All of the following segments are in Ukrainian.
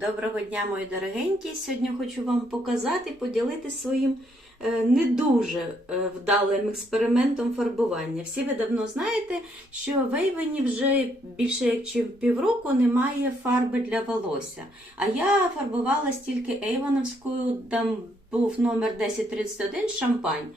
Доброго дня, мої дорогенькі! Сьогодні хочу вам показати, поділитися своїм е, не дуже е, вдалим експериментом фарбування. Всі ви давно знаєте, що в Ейвені вже більше як півроку немає фарби для волосся. А я фарбувалась тільки Ейвоновською, там був номер 1031 шампань.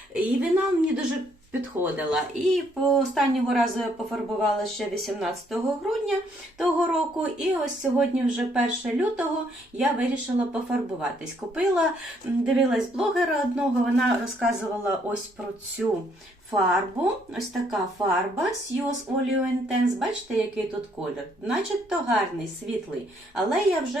І вона мені дуже підходила. І по останнього разу я пофарбувала ще 18 грудня того року. І ось сьогодні, вже 1 лютого, я вирішила пофарбуватись. Купила, дивилась блогера одного, вона розказувала ось про цю. Фарбу, ось така фарба Sios Oleo Intense. Бачите, який тут колір? Начебто гарний, світлий. Але я вже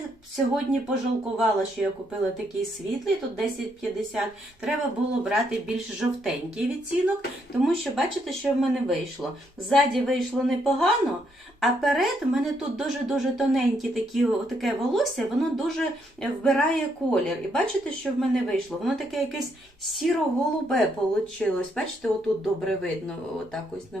сьогодні пожалкувала, що я купила такий світлий, тут 10,50. Треба було брати більш жовтенький відцінок, тому що бачите, що в мене вийшло. Ззаді вийшло непогано, а перед у мене тут дуже-дуже тоненькі такі, таке волосся, воно дуже вбирає колір. І бачите, що в мене вийшло? Воно таке якесь сіро-голубе вийшло. Бачите, отут добре видно, отак ось не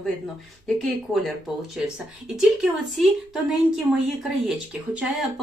видно, який колір получився. І тільки оці тоненькі мої краєчки, хоча я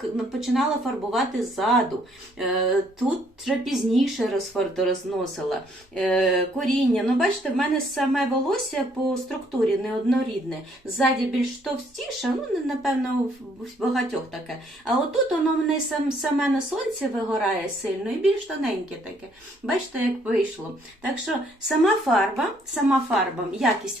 починала фарбувати ззаду. Е, Тут вже пізніше розносила Е, коріння. Ну, бачите, в мене саме волосся по структурі неоднорідне. Ззаді більш товстіше, ну, напевно, в багатьох таке. А отут воно мене саме на сонці вигорає сильно і більш тоненьке таке. Бачите, як вийшло. Так що сама фарба, сама фарба, якість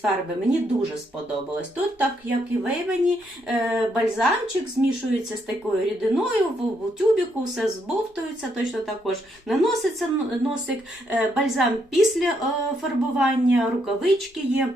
фарби мені дуже сподобалась. Тут, так як і в Ейвені, е, бальзамчик змішується з такою рідиною, в, тюбіку все збовтується, точно також наноситься носик, е, бальзам після е, фарбування, рукавички є.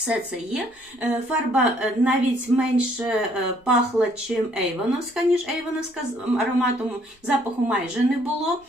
Все це є. Е, Фарба е, навіть менше е, пахла, чим Ейвоновська, ніж Ейвоновська. Ароматом запаху майже не було.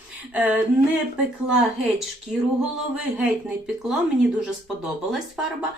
Не пекла геть шкіру голови, геть не пекла. Мені дуже сподобалась фарба.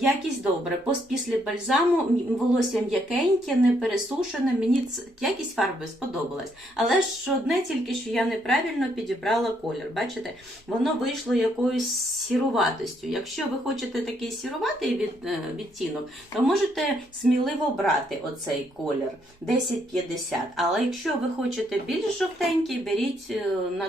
Якість добре. Після бальзаму волосся м'якеньке, не пересушене. Мені якість фарби сподобалась. Але ж одне тільки, що я неправильно підібрала колір. Бачите, воно вийшло якоюсь сіруватостю. Якщо ви хочете такий сіруватий від, е, відтінок, то можете сміливо брати оцей колір 1050. Але якщо ви хочете більш жовтенький, беріть е, на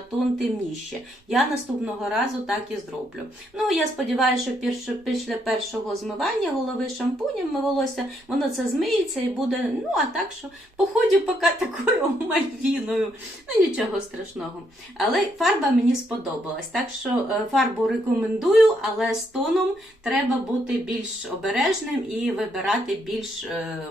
тон темніше. Я наступного разу так і зроблю. Ну, я сподіваюся, що після першого змивання голови шампунем волосся, воно це змиється і буде. Ну, а так що походю поки такою мальвіною. Ну, нічого страшного. Але фарба мені сподобалась. Так що е, фарбу рекомендую, але з тоном треба бути більш обережним і вибирати більш е,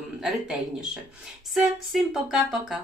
ретельніше. Все, всім пока-пока.